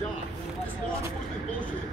job. This law enforcement bullshit.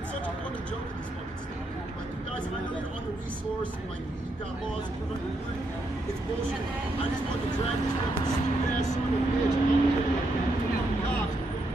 It's such a fucking joke in this fucking state. Like you guys, I know you're under resourced, and like you got laws and prevent crime. It's bullshit. I just fucking drag this fucking stupid ass son of a bitch out of here.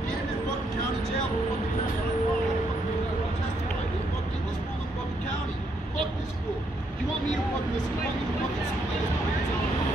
Get him in fucking county jail for fucking county. I don't want to fucking testify, dude. Fuck get this fool in fucking county. Fuck this fool. You want me to fucking listen? Fucking fucking explain this fucking time.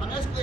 I'm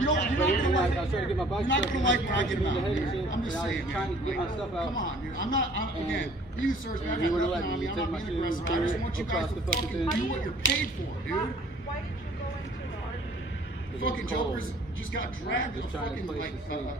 You don't, you're not gonna like, like, I was trying to get my bike you're not gonna like they when I get pushed out. in the head and man. shit, I'm just and I was saying, trying man. to get my stuff out. Come on, dude. I'm not, I'm, again, you search me. I And got you wouldn't nothing let on me me. I'm take not being aggressive. I just want you guys to fucking fucking do what you're paid for, dude. Why did you go into the argument? Fucking cold. jokers just got dragged to Just trying to fucking like, the uh, scene.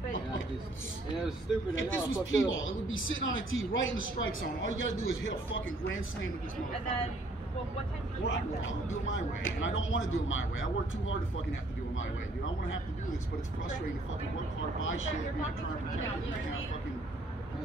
But And I just, and it was stupid. if this was fucked T-ball, it would be sitting on a tee right in the strike zone. All you gotta do is hit a fucking grand slam with this and motherfucker. Then, well, what time did you Right, get well. I'm gonna do it my way, and I don't want to do it my way. I work too hard to fucking have to do it my way, dude. I want to have to do this, but it's frustrating to fucking work hard, buy shit, and try and protect it. You can't fucking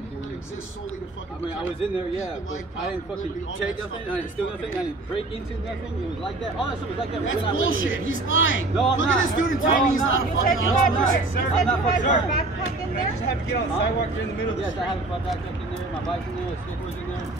people that exist solely to fucking. I mean, I was in there, yeah, but life, I didn't fucking take nothing. I didn't steal nothing, I didn't break into nothing. It was like that. All that stuff was like that. That's when I went in bullshit. He's lying. No, I'm Look not. at this dude and No, tell me he's not. not a fucking said you honest had person. your, you I'm not you had your concerned. backpack have to get on the sidewalk. You're in the middle of the Yes, I have my backpack in there, my bike's in there, skateboard's in there.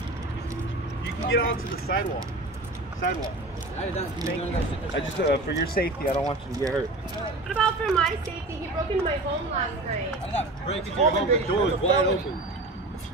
You can get onto the sidewalk. Sidewalk. I did not do none of that shit. I just, uh, for your safety, I don't want you to get hurt. What about for my safety? He broke into my home last night. I'm not breaking into your home, the door is wide open.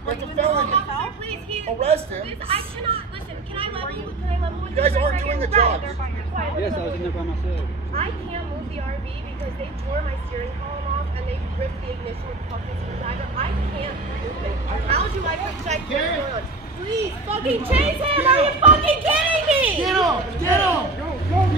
That's a No, felony. officer, please, he, Arrest him. This, I cannot, listen, can I level with, can I level with You You guys aren't second? doing the Right, job. they're by your side. Yes, I was in there by myself. I can't move the RV because they tore my steering column off and they ripped the ignition with the fucking screwdriver. I can't move it. How do I protect what's Karen. going on? Please, fucking chase him! Are you fucking kidding me? Get him! Get him!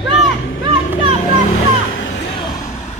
Trent! Trent, stop! Trent, stop!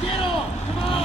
Get him! Come on!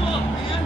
Fuck, man.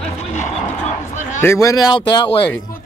That's what you fucking jokers let. He went out that way. Fucking